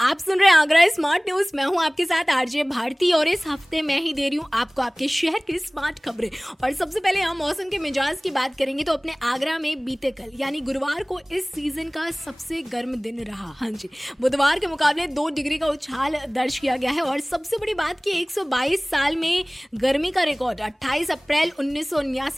आप सुन रहे हैं आगरा स्मार्ट न्यूज़। मैं हूँ आपके साथ आरजे भारती और इस हफ़्ते मैं ही दे रही हूँ आपको आपके शहर की स्मार्ट खबरें। और सबसे पहले हम मौसम के मिजाज की बात करेंगे तो अपने आगरा में बीते कल, यानी गुरुवार को इस सीज़न का सबसे गर्म दिन रहा। हाँ जी, बुधवार के मुकाबले दो डिग्री का उछाल दर्ज किया गया है और सबसे बड़ी बात की एक सौ बाईस साल में गर्मी का रिकॉर्ड, अट्ठाईस अप्रैल उन्नीस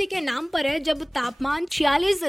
के नाम पर है, जब तापमान छियालीस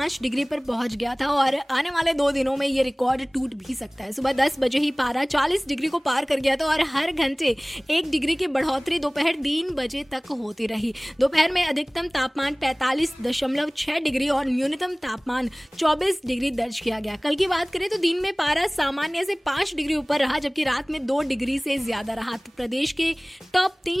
डिग्री पर पहुँच गया था और आने वाले दो दिनों में ये रिकॉर्ड टूट भी सकता है। सुबह दस बजे ही पारा चालीस डिग्री को पार कर गया था और हर घंटे एक डिग्री की बढ़ोतरी दोपहर तीन बजे तक होती रही। दोपहर में अधिकतम तापमान पैंतालीस दशमलव छह डिग्री और न्यूनतम तापमान चौबीस डिग्री दर्ज किया गया। कल की बात करें तो दिन में पारा सामान्य से पाँच डिग्री ऊपर रहा, जबकि रात में दो डिग्री से ज़्यादा रहा। तो प्रदेश के टॉप तीन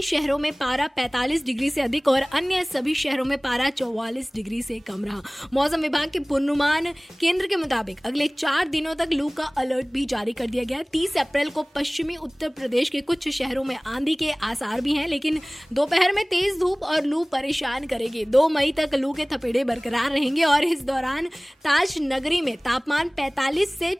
शहरों में पारा पैंतालीस डिग्री से अधिक और अन्य सभी शहरों में पारा चौवालीस डिग्री से कम रहा। मौसम विभाग के पूर्वानुमान केंद्र के मुताबिक अगले चार दिनों तक लू का अलर्ट भी जारी जारी कर दिया गया तीस अप्रैल को पश्चिमी उत्तर प्रदेश के कुछ शहरों में आंधी के आसार भी हैं, लेकिन दोपहर में तेज धूप और लू परेशान करेगी। दो मई तक लू के थपेड़े बरकरार रहेंगे और इस दौरान ताज नगरी में तापमान 45 से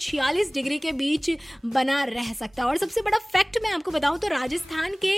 46 डिग्री के बीच बना रह सकता है। और सबसे बड़ा फैक्ट मैं आपको बताऊँ तो राजस्थान के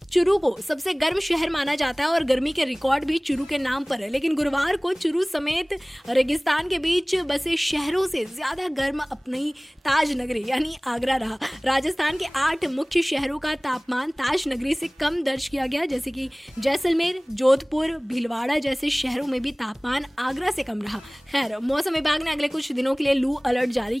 चुरू को सबसे गर्म शहर माना जाता है और गर्मी के रिकॉर्ड भी चुरू के नाम पर है। लेकिन गुरुवार को चुरू समेत रेगिस्तान के बीच बसे शहरों से ज़्यादा गर्म अपनी ताज नगरी यानी आगरा रहा। राजस्थान के आठ मुख्य शहरों का तापमान ताज नगरी से कम दर्ज किया गया, जैसे कि जैसलमेर, जोधपुर, भीलवाड़ा जैसे शहरों में भी तापमान आगरा से कम रहा। खैर, मौसम विभाग ने अगले कुछ दिनों के लिए लू अलर्ट जारी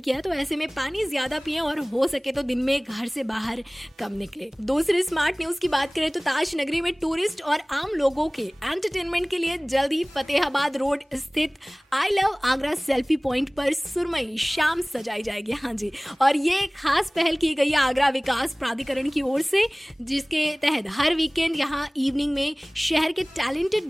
किया तो ऐसे में पानी ज़्यादा पिए और हो सके तो दिन में घर से बाहर कम निकले। दूसरी स्मार्ट न्यूज़ की बात करें तो ताज नगरी में टूरिस्ट और आम लोगों के एंटरटेनमेंट के लिए जल्द ही फतेहाबाद रोड स्थित I love Agra selfie point पर सुरमई शाम सजाई जाएगी। हाँ जी, और ये खास पहल की गई आगरा विकास प्राधिकरण की ओर से, जिसके तहत हर वीकेंड यहाँ इवनिंग में शहर के टैलेंटेड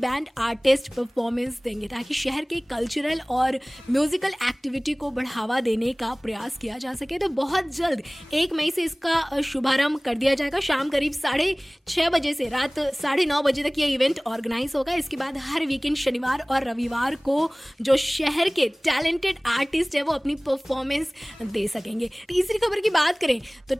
बैंड आर्टिस्ट परफॉर्मेंस देंगे, ताकि शहर के कल्चरल और म्यूजिकल एक्टिविटी को बढ़ावा देने का प्रयास किया जा सके। तो बहुत जल्द एक मई से इसका शुभारंभ कर दिया जाएगा। शाम करीब साढ़े छह बजे से रात साढ़े नौ बजे तक ये इवेंट ऑर्गेनाइज होगा। इसके बाद हर वीकेंड शनिवार और रविवार को जो शहर के टैलेंटेड आर्टिस्ट है, वो अपनी परफॉर्मेंस दे सकेंगे। तीसरी खबर की बात करें तो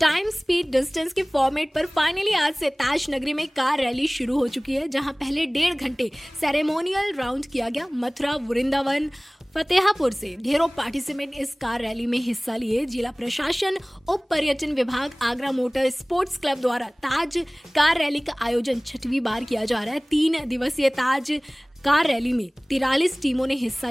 टाइम स्पीड डिस्टेंस के फॉर्मेट पर फाइनली आज से ताज नगरी में कार रैली शुरू हो चुकी है, जहाँ पहले डेढ़ घंटे सेरेमोनियल राउंड किया गया मथुरा, वृंदावन, फतेहापुर से। ढेरों पार्टिसिपेंट इस कार रैली में हिस्सा लिए जिला प्रशासन, उप पर्यटन विभाग, आगरा मोटर स्पोर्ट्स क्लब द्वारा ताज कार रैली का आयोजन छठवीं बार किया जा रहा है। तीन दिवसीय ताज कार रैली में तिरालीस टीमों ने हिस्सा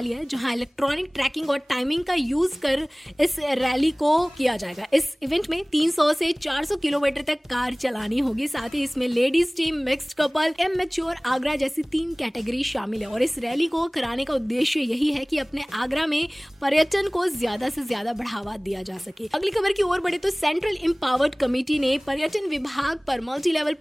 लिया है, जहाँ इलेक्ट्रॉनिक ट्रैकिंग और टाइमिंग का यूज़ कर इस रैली को किया जाएगा। इस इवेंट में 300 से 400 किलोमीटर तक कार चलानी होगी। साथ ही इसमें ladies team mixed couple M mature Agra जैसी तीन कैटेगरी शामिल है। और इस रैली को कराने का उद्देश्य यही है की अपने आगरा में पर्यटन को ज़्यादा से ज़्यादा बढ़ावा दिया जा सके। अगली खबर की ओर बढ़े तो सेंट्रल इम्पावर्ड कमेटी ने पर्यटन विभाग पर मल्टी लेवल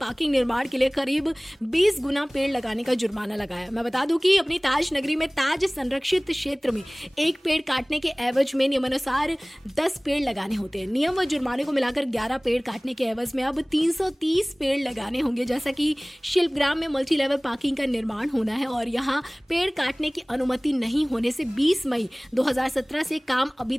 पार्किंग निर्माण के लिए करीब बीस गुना पेड़ लगाने का जुर्माना लगाया। मैं बता दूँ कि अपनी ताज नगरी में ताज संरक्षित क्षेत्र में एक पेड़ काटने के एवज में नियमानुसार दस पेड़ लगाने होते हैं। नियम व जुर्माने को मिलाकर ग्यारह पेड़ काटने के एवज में अब तीन सौ तीस पेड़ लगाने होंगे, जैसा कि शिल्पग्राम में मल्टी लेवल पार्किंग का निर्माण होना है और यहाँ पेड़ काटने की अनुमति नहीं होने से 20 मई 2017 से काम अभी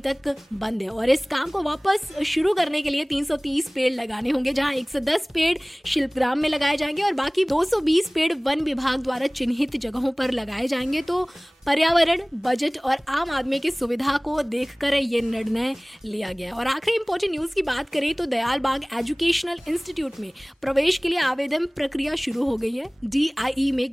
तक बंद है और इस काम को वापस शुरू करने के लिए 330 पेड़ लगाने होंगे, जहाँ 110 पेड़ शिल्पग्राम में लगाए जाएँगे और बाकी 220 पेड़ वन विभाग द्वारा चिन्हित जगहों पर लगाए जाएँगे तो पर्यावरण, बजट और आम आदमी की सुविधा को देखकर ये निर्णय लिया गया। और आखिरी इंपॉर्टेंट न्यूज़ की बात करें तो दयाल बाग एजुकेशनल इंस्टीट्यूट में प्रवेश के लिए आवेदन प्रक्रिया शुरू हो गई है। डी में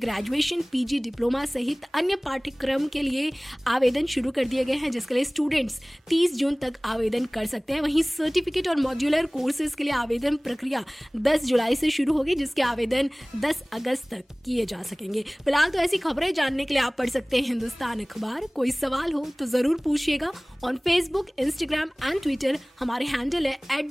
ग्रेजुएशन पीजी डिप्लोमा सहित अन्य पाठ्यक्रम के लिए आवेदन शुरू कर दिए गए हैं, जिसके लिए स्टूडेंट्स 30 जून तक आवेदन कर सकते हैं। वहीं सर्टिफिकेट और मॉड्यूलर कोर्सेज के लिए आवेदन प्रक्रिया 10 जुलाई से शुरू होगी, जिसके आवेदन 10 अगस्त तक किए जा सकेंगे। फ़िलहाल तो ऐसी खबरें जानने के लिए आप पढ़ सकते हैं हिंदुस्तान अखबार। कोई सवाल हो तो ज़रूर पूछिएगा। On Facebook Instagram and Twitter हमारे हैंडल है at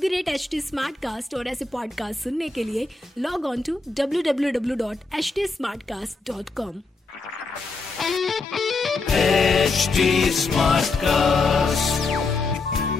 the rate H T Smartcast और ऐसे पॉडकास्ट सुनने के लिए log on to W W W dot H T Smartcast dot com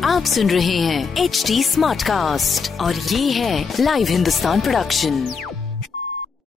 आप सुन रहे हैं एच टी स्मार्ट कास्ट और ये है लाइव हिंदुस्तान प्रोडक्शन